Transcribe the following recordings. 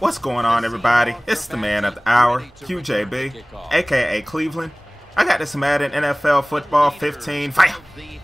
What's going on, everybody? It's the man of the hour, QJB, aka Cleveland. I got this Madden NFL Football 15 fire.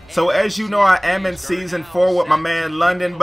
So as you know, I am in season four with my man London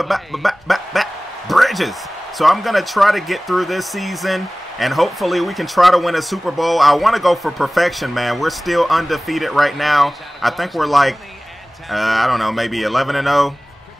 Bridges. So I'm gonna try to get through this season, and hopefully we can try to win a Super Bowl. I want to go for perfection, man. We're still undefeated right now. I think we're like, uh, I don't know, maybe 11 and 0,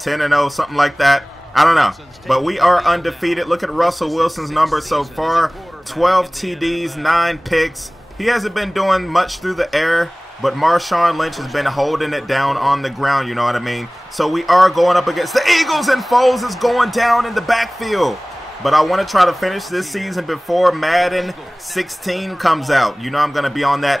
10 and 0, something like that. I don't know. But we are undefeated. Look at Russell Wilson's numbers so far. 12 TDs, 9 picks. He hasn't been doing much through the air, but Marshawn Lynch has been holding it down on the ground, you know what I mean? So we are going up against the Eagles, and Foles is going down in the backfield. But I want to try to finish this season before Madden 16 comes out. You know I'm going to be on that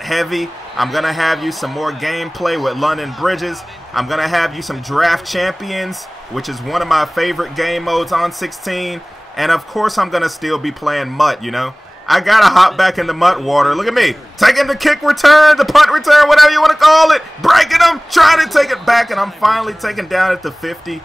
heavy. I'm going to have you some more gameplay with London Bridges. I'm going to have you some draft champions which is one of my favorite game modes on 16. And of course, I'm going to still be playing MUT, you know? I got to hop back in the MUT water. Look at me. Taking the kick return, the punt return, whatever you want to call it. Breaking them, trying to take it back, and I'm finally taken down at the 50.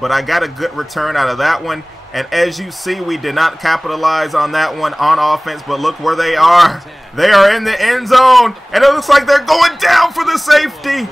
But I got a good return out of that one. And as you see, we did not capitalize on that one on offense, but look where they are. They are in the end zone, and it looks like they're going down for the safety.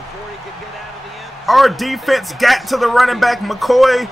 Our defense got to the running back McCoy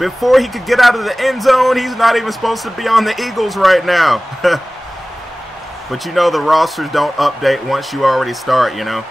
before he could get out of the end zone. He's not even supposed to be on the Eagles right now. but you know the rosters don't update once you already start, you know.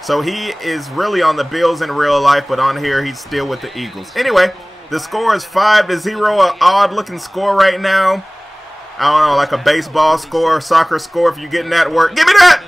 So he is really on the Bills in real life, but on here he's still with the Eagles. Anyway, the score is 5 to 0, an odd looking score right now. I don't know, like a baseball score, soccer score if you're getting that work. Give me that!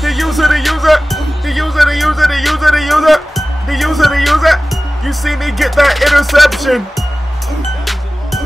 The user, the user! The user, the user, the user, the user, the user, the user. You see me get that interception.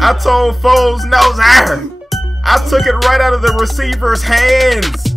I told Foles, no, sir. I took it right out of the receiver's hands.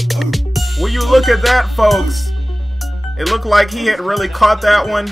Will you look at that, folks? It looked like he had really caught that one.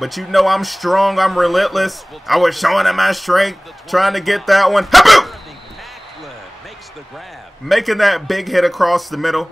But you know I'm strong, I'm relentless. I was showing him my strength, trying to get that one. Making that big hit across the middle.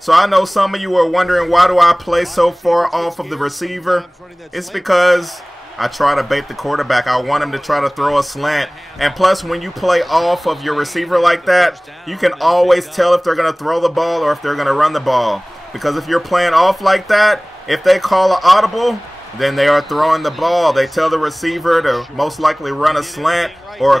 So I know some of you are wondering why do I play so far off of the receiver? It's because I try to bait the quarterback. I want him to try to throw a slant. And plus, when you play off of your receiver like that, you can always tell if they're going to throw the ball or if they're going to run the ball. Because if you're playing off like that, if they call an audible, then they are throwing the ball. They tell the receiver to most likely run a slant or a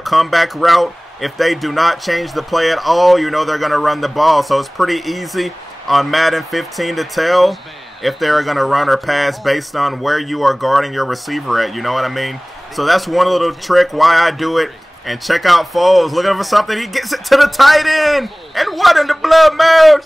comeback route. If they do not change the play at all, you know they're going to run the ball. So it's pretty easy on Madden 15 to tell if they're going to run or pass based on where you are guarding your receiver at. You know what I mean? So that's one little trick why I do it. And check out Foles looking for something. He gets it to the tight end. And what in the blood mode?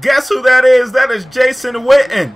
Guess who that is? That is Jason Witten.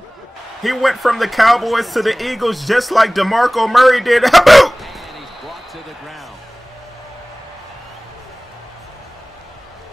He went from the Cowboys to the Eagles just like DeMarco Murray did.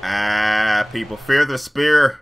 Ah, people fear the spear.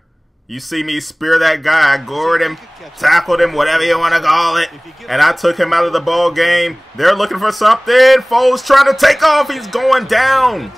You see me spear that guy, I gored him, tackled him, whatever you want to call it, and I took him out of the ball game. They're looking for something. Foles trying to take off. He's going down.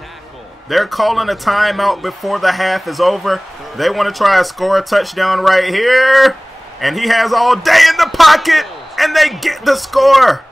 They're calling a timeout before the half is over. They want to try to score a touchdown right here. And he has all day in the pocket, and they get the score.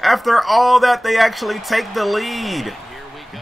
After all that, they actually take the lead.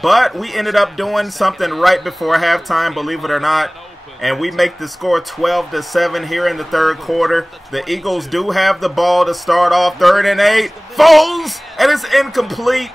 But we ended up doing something right before halftime, believe it or not. And we make the score 12 to 7 here in the third quarter. The Eagles do have the ball to start off third and eight. Foles! And it's incomplete.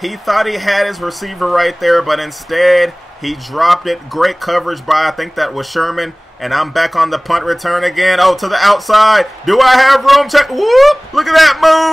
He thought he had his receiver right there, but instead he dropped it. Great coverage by, I think that was Sherman. And I'm back on the punt return again. Oh, to the outside. Do I have room? Check. Whoop! Look at that move.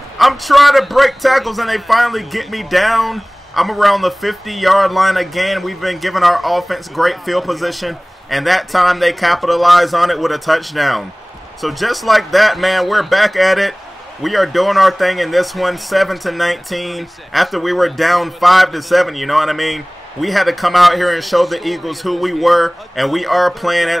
I'm to break tackles and they finally get me down. I'm around the 50 yard line again. We've been giving our offense great field position and that time they capitalize on it with a touchdown. So just like that, man, we're back at it. We are doing our thing in this one, 7 to 19. After we were down 5 to 7, you know what I mean? We had to come out here and show the Eagles who we were, and we are playing at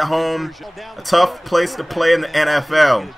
home. A tough place to play in the NFL.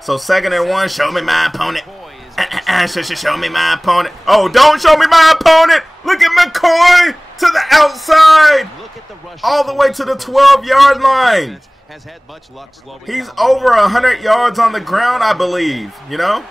So second and one, show me my opponent. Show me my opponent. Oh, don't show me my opponent. Look at McCoy to the outside. All the way to the 12-yard line. He's over 100 yards on the ground, I believe, you know?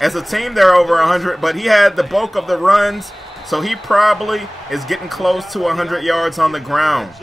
As a team, they're over 100, but he had the bulk of the runs, so he probably is getting close to 100 yards on the ground.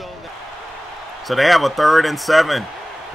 So they have a third and seven.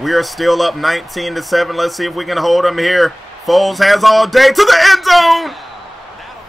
We are still up 19 to 7. Let's see if we can hold them here. Foles has all day to the end zone.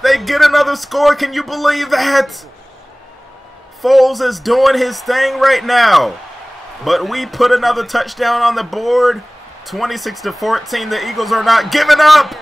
They get another score. Can you believe that? Foles is doing his thing right now. But we put another touchdown on the board. 26 to 14. The Eagles are not giving up.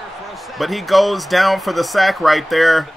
But he goes down for the sack right there.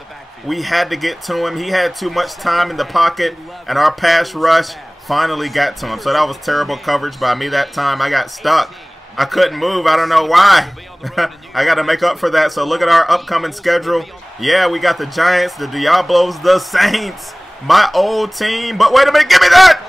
We had to get to him. He had too much time in the pocket. And our pass rush finally got to him. So that was terrible coverage by me that time. I got stuck. I couldn't move. I don't know why. I got to make up for that. So look at our upcoming schedule. Yeah, we got the Giants, the Diablos, the Saints, my old team. But wait a minute. Give me that.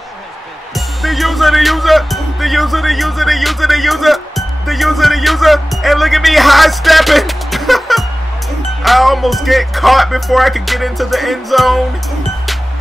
The user, the user, the user, the user, the user, the user, the user, the user. And look at me high stepping. I almost get caught before I could get into the end zone.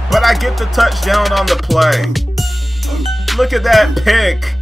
But I get the touchdown on the play. Look at that pick.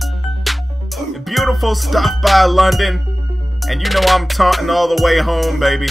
Beautiful stuff by London. And you know I'm taunting all the way home, baby.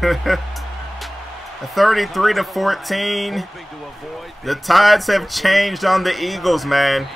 33 to 14. The tides have changed on the Eagles, man.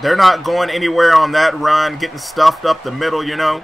They're not going anywhere on that run, getting stuffed up the middle, you know.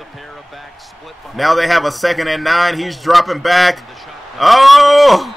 Now they have a second and nine. He's dropping back. Oh!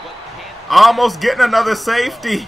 Almost getting another safety.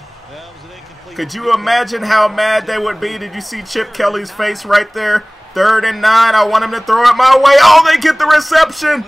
Could you imagine how mad they would be? Did you see Chip Kelly's face right there? Third and nine. I want him to throw it my way. Oh, they get the reception.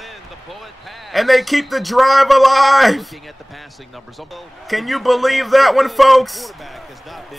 And they keep the drive alive. Can you believe that one, folks?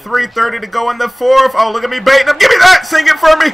3.30 to go in the fourth. Oh, look at me baiting him. Give me that. Sing it for me.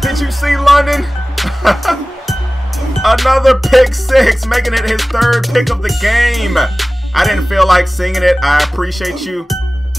Did you see London? Another pick six, making it his third pick of the game. I didn't feel like singing it. I appreciate you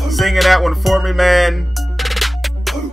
singing that one for me, man.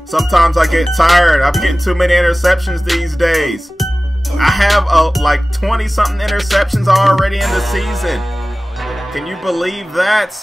Sometimes I get tired. I'm getting too many interceptions these days. I have a, like 20 something interceptions already in the season. Can you believe that?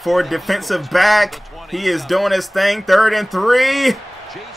For a defensive back, he is doing his thing. Third and three.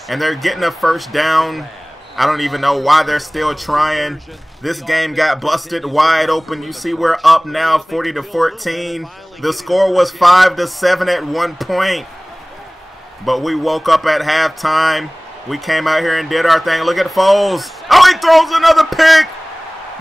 And they're getting a first down. I don't even know why they're still trying. This game got busted wide open. You see we're up now 40 to 14. The score was 5 to 7 at one point. But we woke up at halftime. We came out here and did our thing. Look at Foles. Oh, he throws another pick.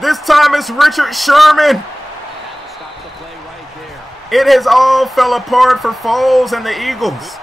This time it's Richard Sherman. It has all fell apart for Foles and the Eagles.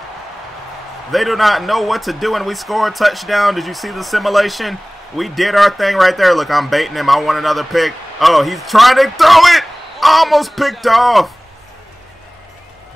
They do not know what to do, and we score a touchdown. Did you see the simulation? We did our thing right there. Look, I'm baiting him. I want another pick. Oh, he's trying to throw it. Almost picked off.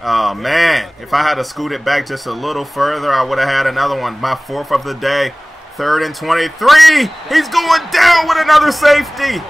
Oh, man. If I had to scoot it back just a little further, I would have had another one. My fourth of the day. Third and 23. He's going down with another safety.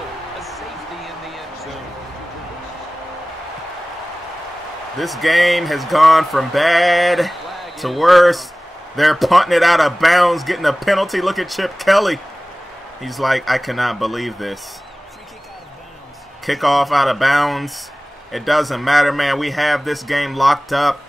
This game has gone from bad to worse. They're punting it out of bounds, getting a penalty. Look at Chip Kelly. He's like, I cannot believe this. Kickoff out of bounds. It doesn't matter, man. We have this game locked up.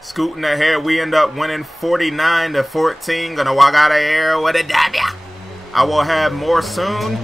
Scooting ahead, we end up winning 49 to 14. Gonna walk out of here with a W. I will have more soon.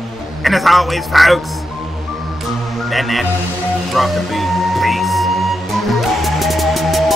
And as always, folks, then that drop the beat. Peace.